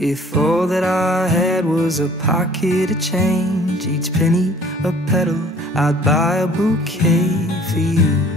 If all that I had was a pocket of change, each penny a petal, I'd buy a bouquet for you.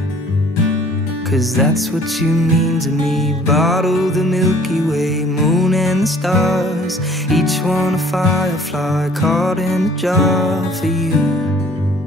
Cause that's what you mean to me. Bottle the Milky Way, moon and the stars, each one a firefly caught in a jar for you.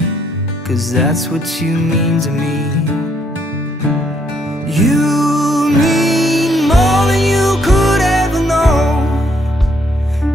Cause that's what you mean to me. You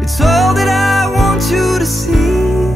It's all that I want you to see.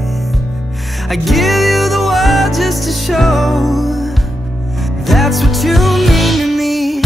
I give you the world just to show. That's what you mean to me.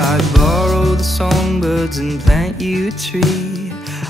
I'd borrow the songbirds and plant you a tree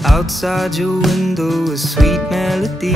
Outside your window, a sweet melody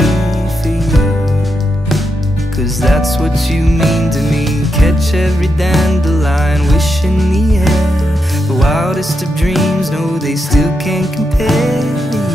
for you. Cause that's what you mean to me. Catch every dandelion, wish in the air. The wildest of dreams, no, they still can't compare to you.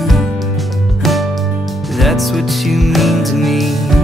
That's what you mean to me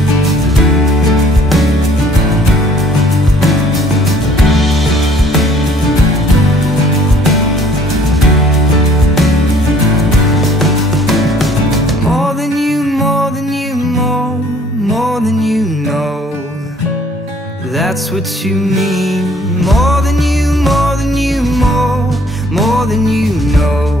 That's what you mean. More than you, more than you, more, more than you know.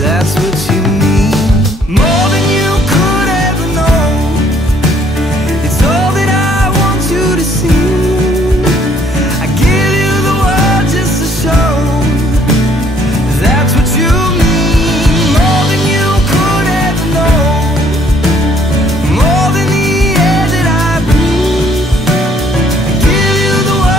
That's what